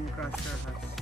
Stone crusher has